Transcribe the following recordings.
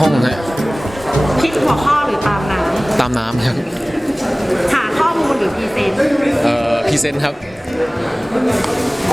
ห้องฮะคิดหัวข้อหรือตามน้ตามน้ำครับำหาข้อมูลหรือพรีเซนต์เอ่อพรีเซนต์ครับ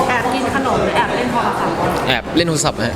แอบกินขนมหรือแอบเล่นโทรศัพท์แอบเล่นโทรศัพท์ฮะ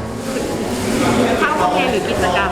เข้าโรงเรียนหรือกิจกรรม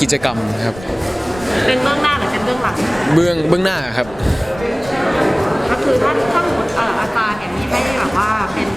กิจกรรมครับ เป็นเบื้องหน้าหรือเป็นเบื้องหลัง เบื้องเบื้องหน้าครับ ก็คือถ้าถ้าสมมติเอ่ออาจารย์เนี่ยมีให้แบบว่าเป็น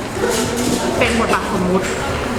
เป็นบทบาทสมมุติ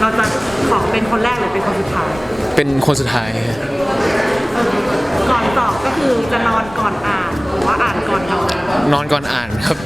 เราจะขอเป็นคนแรกหรือเป็นคนสุดท้าย เป็นคนสุดท้ายฮะก่อนสอบก็คือจะนอนก่อนอ่านหรือว่าอ่านก่อนนอนนอนก่อนอ่านครับ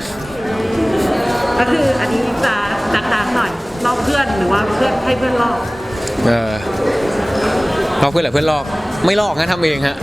ก็คืออันนี้จะดักๆหน่อยลอกเพื่อนหรือว่าเพื่อนให้เพื่อนลอกเออลอกเพื่อนหรือเพื่อนลอก ไม่ลอกนะทำเองฮะ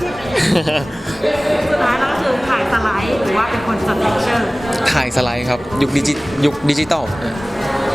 สุดท้ายแล้วก็คือถ่ายสไลด์หรือว่าเป็นคนจดเลคเชอร์ถ่ายสไลด์ครับ ยุคดิจิยุคดิจิตอลฮะ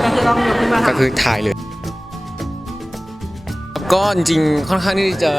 ก็คือต้องยกขึ้นมาก็คือถ่ายเลย ก็จริงๆค่อนข้างที่จะ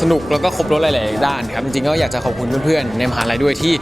สนุกแล้วก็ครบรถหลายๆด้านครับจริงๆก็อยากจะขอบคุณเพื่อนๆในมหาลัยด้วยที่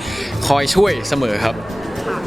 คอยช่วยเสมอครับ ค่ะ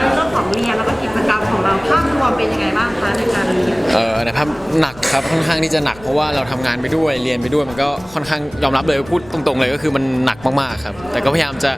แล้วเรื่องของเรียนแล้วก็กิจกรรมของเราภาพรวมเป็นยังไงบ้างคะในการเรียนเอ่อนะครับหนักครับค่อนข้างที่จะหนักเพราะว่าเราทำงานไปด้วยเรียนไปด้วยมันก็ค่อนข้างยอมรับเลยพูดตรงๆเลยก็คือมันหนักมากๆครับ แต่ก็พยายามจะ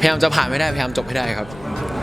พยายามจะผ่านไม่ได้พยายามจบให้ได้ครับ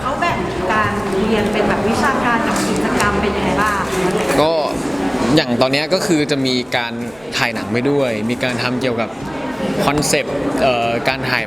เขาแบ่งการเรียนเป็นแบบวิชาการกับกิจกรรมเป็นยังไงบ้างก็ อย่างตอนเนี้ยก็คือจะมีการถ่ายหนังไปด้วย มีการทำเกี่ยวกับคอนเซปต์เอ่อการถ่าย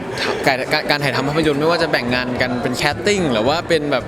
การการการถ่ายทำภาพยนตร์ไม่ว่าจะแบ่งงานกันเป็นแคสติ้งหรือว่าเป็นแบบ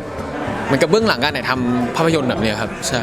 เหมือนกับเบื้องหลังการถ่ายทำภาพยนตร์แบบเนี้ยครับ ใช่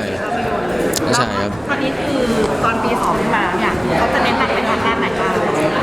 ใช่ครับตอนนี้คือตอนปีสองขึ้นมาเนี่ยเขาจะเน้นหนักไปทางด้านไหนบ้าง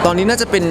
ตอนนี้น่าจะเป็น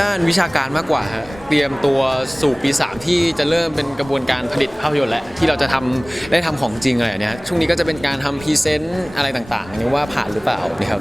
ด้านวิชาการมากกว่าฮะ เตรียมตัวสู่ปี 3 ที่จะเริ่มเป็นกระบวนการผลิตภาพยนตร์แล้วที่เราจะทำได้ทำของจริงอะไรอย่างเนี้ยช่วงนี้ก็จะเป็นการทำพรีเซนต์อะไรต่างๆอันนี้ว่าผ่านหรือเปล่านี่ครับ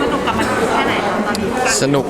สนุกกับมันแค่ไหนคะตอนนี้สนุก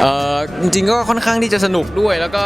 เอ่อจริงๆก็ค่อนข้างที่จะสนุกด้วยแล้วก็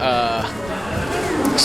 เอ่อ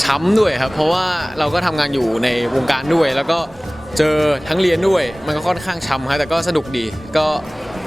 ช้ำด้วยครับ เพราะว่าเราก็ทำงานอยู่ในวงการด้วย แล้วก็เจอทั้งเรียนด้วย มันก็ค่อนข้างช้ำครับแต่ก็สนุกดี ก็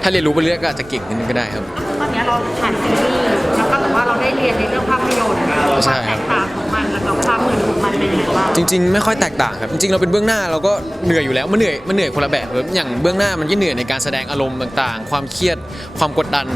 ถ้าเรียนรู้ไปเรื่อยก็อาจจะเก่งขึ้นก็ได้ครับตอนนี้เราถ่ายซีรีส์แล้ ว่าเราได้เรียนในเรื่องภาพยนตร์ใช่ความคแตรับ กต่างของมันแล้วก็ความเหมือนของมันเป็นยังไงบ้างจริง ๆ ไม่ค่อยแตกต่างครับจริงๆเราเป็นเบื้องหน้าเราก็เหนื่อยอยู่แล้วมันเหนื่อยมันเหนื่อยคนละแบบครับอย่างเบื้องหน้ามันก็เหนื่อยในการแสดงอารมณ์ต่างๆ ความเครียดความกดดัน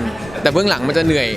แต่เบื้องหลังมันจะเหนื่อย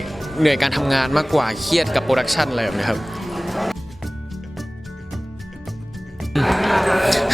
เหนื่อยการทำงานมากกว่าเครียดกับโปรดักชันอะไรแบบนี้ครับ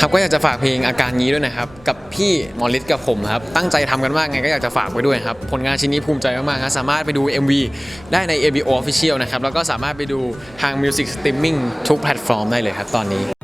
ครับก็อยากจะฝากเพลงอาการนี้ด้วยนะครับ กับพี่มอลิสกับผมครับ ตั้งใจทำกันมากไงก็อยากจะฝากไว้ด้วยครับ ผลงานชิ้นนี้ภูมิใจมากๆครับสามารถไปดู MV ได้ใน ABO Official นะครับ แล้วก็สามารถไปดูทาง Music Streaming ทุกแพลตฟอร์มได้เลยครับตอนนี้